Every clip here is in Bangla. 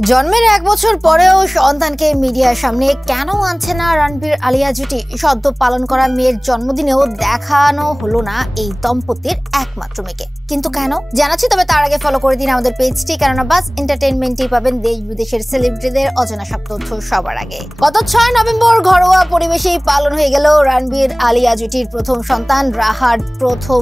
জন্মের এক বছর পরেও সন্তানকে মিডিয়ার সামনে কেন আনছে না রণবীর আলিয়া জুটি? সদ্য পালন করা মেয়ের জন্মদিনেও দেখানো হলো না এই দম্পতির একমাত্র মেয়েকে। কিন্তু কেন? জানাচ্ছি, তবে তার আগে ফলো করে দিন আমাদের পেজটি কেননা বাস এন্টারটেনমেন্টই পাবেন দেশ বিদেশের সেলিব্রিটিদের অজানা সব তথ্য সবার আগে। গত ছয় নভেম্বর ঘরোয়া পরিবেশেই পালন হয়ে গেল রণবীর আলিয়া জুটির প্রথম সন্তান, রাহার প্রথম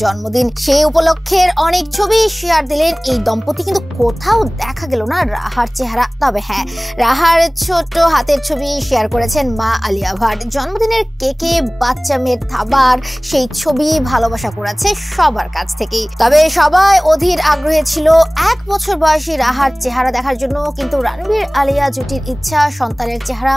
জন্মদিন। সেই উপলক্ষের অনেক ছবি শেয়ার দিলেন এই দম্পতি। কিন্তু কোথাও দেখা গেল না রাহার চেহারা। তবে হ্যাঁ রাহার ছোট হাতের ছবি শেয়ার করেছেন মা আলিয়া ভাট জন্মদিনের কেকে, বাচ্চা মেয়ের খাবার সেই ছবি ভালোবাসা করেছে সবার কাছ থেকেই। তবে সবাই অধীর আগ্রহে ছিল। এক বছর বয়সী রাহার চেহারা দেখার জন্য কিন্তু রানবীর, আলিয়া, জুটির ইচ্ছা, সন্তানের চেহারা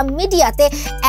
মিডিয়াতে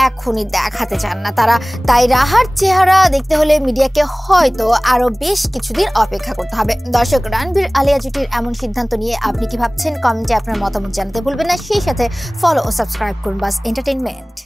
এখনই দেখাতে চান না তারা। তাই রাহার চেহারা দেখতে হলে মিডিয়াকে হয়তো আরও বেশ কিছুদিন অপেক্ষা করতে হবে। দর্শক, রানবীর, আলিয়া, জুটির এমন সিদ্ধান্ত নিয়ে আপনি কি ভাবছেন? কমেন্টে আপনার মতামত জানাতে ভুলবেন না। সেই সাথে ফলো ও সাবস্ক্রাইব করুন বাস এন্টারটেইনমেন্ট